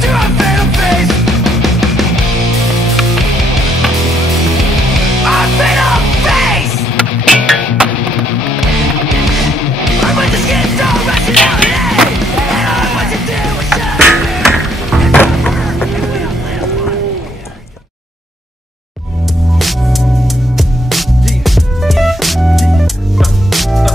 Do a face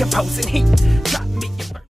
decomposing heat. Drop me